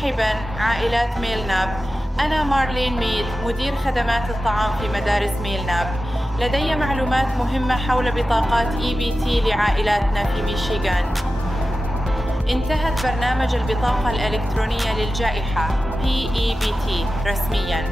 مرحبا عائلات ميلناب. أنا مارلين ميد مدير خدمات الطعام في مدارس ميلناب. لدي معلومات مهمة حول بطاقات EBT لعائلاتنا في ميشيغان. انتهت برنامج البطاقة الإلكترونية للجائحة PEBT رسمياً.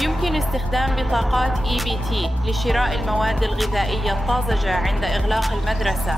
يمكن استخدام بطاقات EBT لشراء المواد الغذائية الطازجة عند إغلاق المدرسة.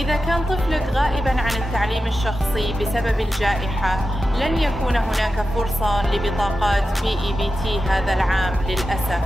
إذا كان طفلك غائبا عن التعليم الشخصي بسبب الجائحة لن يكون هناك فرصة لبطاقات PEBT هذا العام للأسف.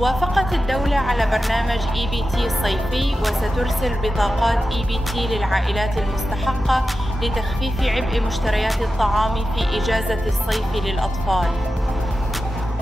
وافقت الدولة على برنامج EBT صيفي وسترسل بطاقات EBT للعائلات المستحقة لتخفيف عبء مشتريات الطعام في إجازة الصيف للأطفال.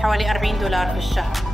حوالي 40 دولار في الشهر.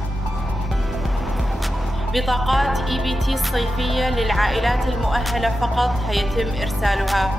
بطاقات EBT الصيفية للعائلات المؤهلة فقط هيتم إرسالها.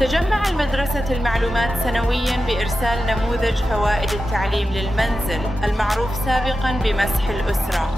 تجمع المدرسة المعلومات سنويا بإرسال نموذج فوائد التعليم للمنزل المعروف سابقا بمسح الأسرة.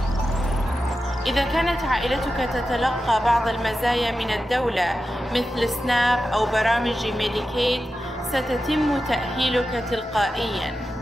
إذا كانت عائلتك تتلقى بعض المزايا من الدولة مثل سناب أو برامج ميديكيد ستتم تأهيلك تلقائيا.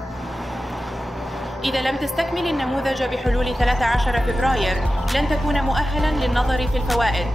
إذا لم تستكمل النموذج بحلول 13 فبراير لن تكون مؤهلا للنظر في الفوائد.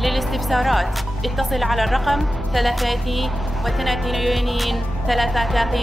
للاستفسارات اتصل على الرقم 33 32 33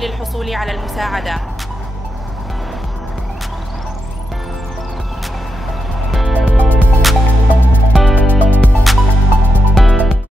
للحصول على المساعدة.